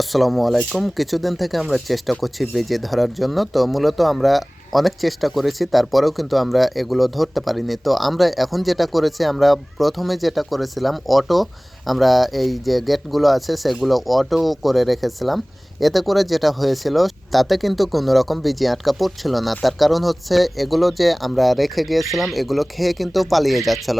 আসসালামু আলাইকুম। কিছুদিন থেকে আমরা চেষ্টা করছি বেজে ধরার জন্য। তো মূলত আমরা অনেক চেষ্টা করেছি, তারপরেও কিন্তু আমরা এগুলো ধরতে পারিনি। তো আমরা এখন যেটা করেছি, আমরা প্রথমে যেটা করেছিলাম, অটো আমরা এই যে গেটগুলো আছে, সেগুলো অটো করে রেখেছিলাম। এতে করে যেটা হয়েছিল, তাতে কিন্তু কোনো রকম বিজি আটকা পড়ছিল না। তার কারণ হচ্ছে, এগুলো যে আমরা রেখে গিয়েছিলাম, এগুলো খেয়ে কিন্তু পালিয়ে যাচ্ছিল।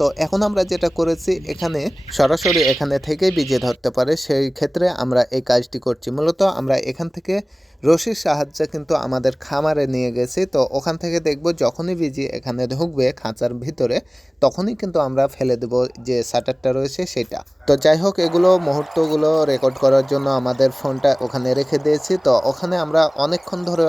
তো এখন আমরা যেটা করেছি, এখানে সরাসরি এখানে থেকেই বিজে ধরতে পারে। সেই ক্ষেত্রে আমরা এই কাজটি করছি। মূলত আমরা এখান থেকে রশির সাহায্যে কিন্তু আমাদের খামারে নিয়ে গেছি। তো ওখান থেকে দেখব, যখনই বিজি এখানে ঢুকবে খাঁচার ভিতরে, তখনই কিন্তু আমরা ফেলে দেব যে শাটারটা রয়েছে সেটা। তো যাই হোক, এগুলো মুহূর্তগুলো রেকর্ড করার জন্য আমাদের ফোনটা ওখানে রেখে দিয়েছি। তো ওখানে আমরা অনেকক্ষণ ধরে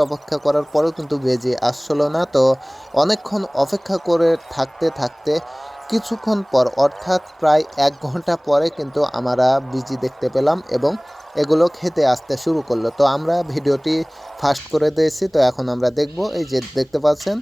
অপেক্ষা করার পরেও কিন্তু বেজে আসছিল না। তো অনেকক্ষণ অপেক্ষা করে থাকতে থাকতে কিছুক্ষণ পর, অর্থাৎ প্রায় এক ঘণ্টা পরে কিন্তু আমরা বিজি দেখতে পেলাম এবং এগুলো খেতে আসতে শুরু করল। তো আমরা ভিডিওটি ফাস্ট করে দিয়েছি। তো এখন আমরা দেখব, এই যে দেখতে পাচ্ছেন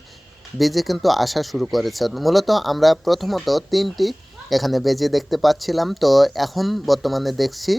বিজি কিন্তু আসা শুরু করেছে। মূলত আমরা প্রথমত তিনটি এখানে বেজি দেখতে পাচ্ছিলাম। তো এখন বর্তমানে দেখছি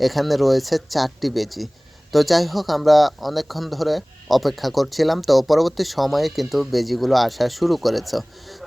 এখানে রয়েছে চারটি বেজি। তো যাই হোক, আমরা অনেকক্ষণ ধরে অপেক্ষা করছিলাম। তো পরবর্তী সময়ে কিন্তু বেজিগুলো আসা শুরু করেছে।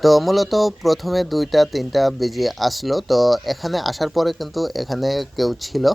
তো মূলত প্রথমে দুইটা, তিনটা বেজি আসলো। তো এখানে আসার পরে কিন্তু এখানে কেউ ছিল।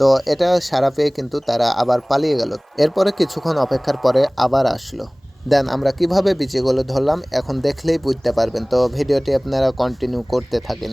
তো এটা সারা পেয়ে কিন্তু তারা আবার পালিয়ে গেল। এরপরে কিছুক্ষণ অপেক্ষার পরে আবার আসলো। দেন আমরা কীভাবে বিচিগুলো ধরলাম, এখন দেখলেই বুঝতে পারবেন। তো ভিডিওটি আপনারা কন্টিনিউ করতে থাকেন।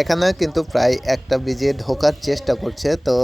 এখানে কিন্তু প্রায় একটা বিজে ঢোকার চেষ্টা করছে, তো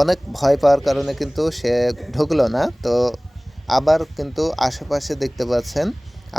অনেক ভয় পাওয়ার কারণে কিন্তু সে ঢুকলো না। তো আবার কিন্তু আশেপাশে দেখতে পাচ্ছেন,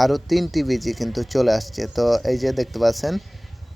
আরও তিনটি বিজি কিন্তু চলে আসছে। তো এই যে দেখতে পাচ্ছেন,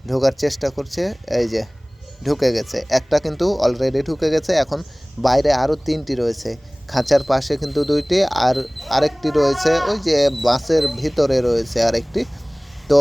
ঢোকার চেষ্টা করছে, এই যে ঢুকে গেছে। একটা কিন্তু অলরেডি ঢুকে গেছে, এখন বাইরে আরও তিনটি রয়েছে। খাঁচার পাশে কিন্তু দুইটি আর আরেকটি রয়েছে, ওই যে বাসের ভিতরে রয়েছে আরেকটি। তো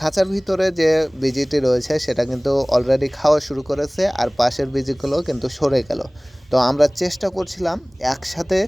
খাঁচার ভিতরে যে বিজিটি রয়েছে, সেটা কিন্তু অলরেডি খাওয়া শুরু করেছে আর পাশের বিজিগুলো কিন্তু সরে গেল। তো আমরা চেষ্টা করছিলাম একসাথে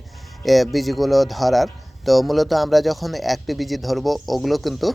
বীজগুলো ধরার। তো মূলত আমরা যখন একটি বীজি ধরবো, ওগুলো কিন্তু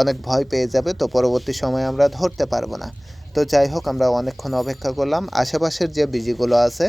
অনেক ভয় পেয়ে যাবে, তো পরবর্তী সময়ে আমরা ধরতে পারব না। তো যাই হোক, আমরা অনেকক্ষণ অপেক্ষা করলাম। আশেপাশের যে বীজিগুলো আছে,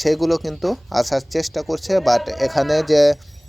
সেগুলো কিন্তু আসার চেষ্টা করছে বাট এখানে যে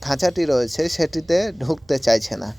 খাঁচাটি রয়েছে, সেটিতে ঢুকতে চাইছে না।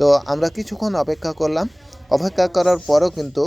তো আমরা কিছুক্ষণ অপেক্ষা করলাম। অপেক্ষা করার পরও কিন্তু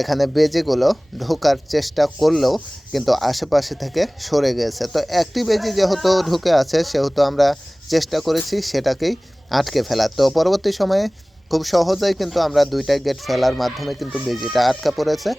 এখানে বেজিগুলো ঢোকার চেষ্টা করলেও কিন্তু আশেপাশে থেকে সরে গেছে। তো একটি বেজি যেহেতু ঢুকে আছে, সেহেতু আমরা চেষ্টা করেছি সেটাকেই আটকে ফেলা তো পরবর্তী সময়ে খুব সহজেই কিন্তু আমরা দুইটা গেট ফেলার মাধ্যমে কিন্তু বেজিটা আটকা পড়েছে,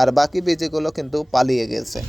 আর বাকি বেজিগুলো কিন্তু পালিয়ে গেছে।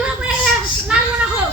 ধরা পড়ে মারবো না গো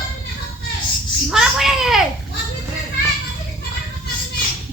ধরা পড়ে গেছে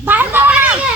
বাইরে যাওয়া না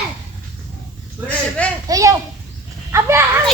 এই যাও আপনি আগে কি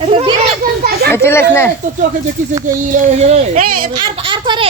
যা এ চলেস না। তো চোখে দেখিছে যে ইলে হয়ে এই আর আর করে।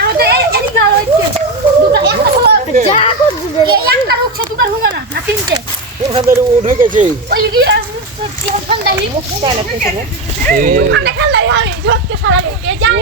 আমাদের এই এদিকে হচ্ছে। দুটো একটা হলো যা এই একটা হচ্ছে দুটো হলো না না তিনটে। কোনখান থেকে উঠে গেছে। ওই কি ঠান্ডা হি ঠান্ডা ঠান্ডা হয় ঝটকে সারা কে যাই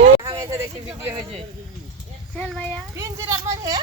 চল ভাইয়া। পিঞ্জিরার মধ্যে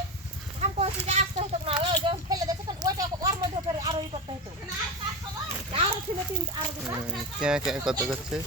আমি কইছি যে আসতে হতো না ওই যে ফেলে দেখে ওইটা ওর মধ্যে ফেলে আরও ই করতে হতো আরও ছিল তিন আরও দুটো কে কে কত করছে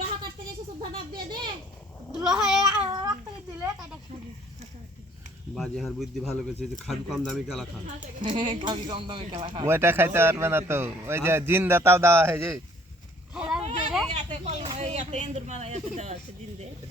লোহা কাটতে গেছে সব দাদা দিয়ে দে লোহায় রাখতে দিলে কাটা খাবে বাজে হার বুদ্ধি ভালো গেছে যে খাবি কম দামি কালা খা ওইটা খাইতে পারবে না তো। ওই যে জিন্দা তাও দেওয়া হয় দিলে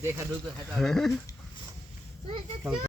দেখা ঢুকে